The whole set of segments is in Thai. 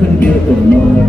คนเดียวตัวนอน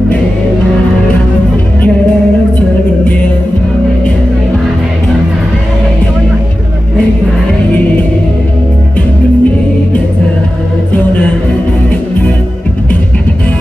แค่ได้รักเธอคนเดียวไม่ใครอีกมันมีแค่เธอเท่านั้น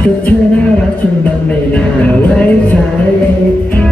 ก็เธอน่ารักจนมันไม่น่าไว้ใจ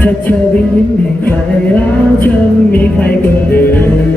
ถ้าเธอไปยิ้มให้ใครแล้วจะมีใครคนอื่น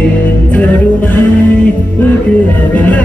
เปลี่ยนเธอรู้ไหมว่าคืออะไร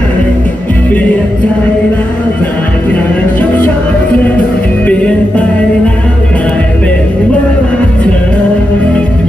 เปลี่ยนใจแล้วจากแค่ชอบชอบเธอเปลี่ยนไปแล้วกลายเป็นว่ารักเธอ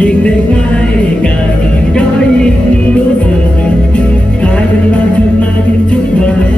ยิ่งได้ใกล้กันก็ยิ่งรู้สึกกลายเป็นเราเธอมาถึงทุกวัน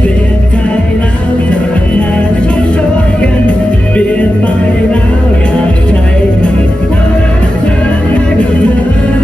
เปลี่ยนใจแล้วจากแค่ชอบชอบกันเปลี่ยนไปแล้วอยากใช้คำว่ารักเธอให้กับเธอ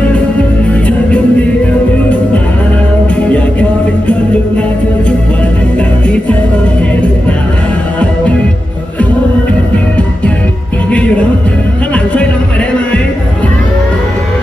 มีอยู่เนาะข้างหลังช่วยน้องหน่อยได้ไหม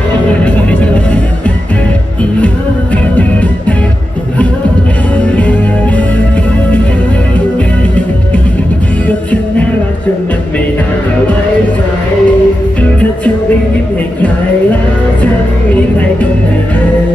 เอาเลยนะฝั่งนี้ช่วยน้องก็เธอน่ารักจนมันไม่น่าไว้ใจถ้าเธอได้ยิ้มให้ใครแล้วจะมีใครคนอื่น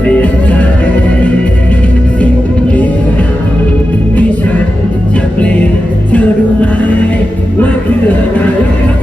เปลี่ยนใจที่ฉันจะเปลี่ยนเธอรู้ไหมว่าคืออะไร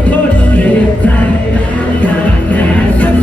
โทษเปลี่ยากแค่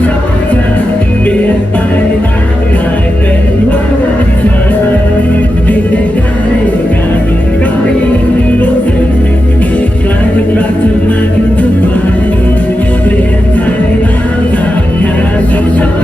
ชอบเธอเปลี่ยนไปตามกลายเป็นรักเธอยิ่งได้ได้งานก็ยิ่รู้สึกกลายเป็รักเธอมากขึ้นทุกวันเปลี่ยนใจแล้วจากแค่ชอบ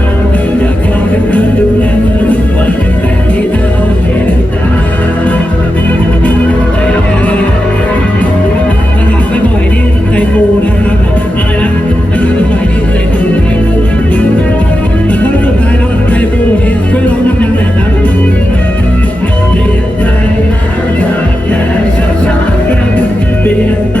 Bitter.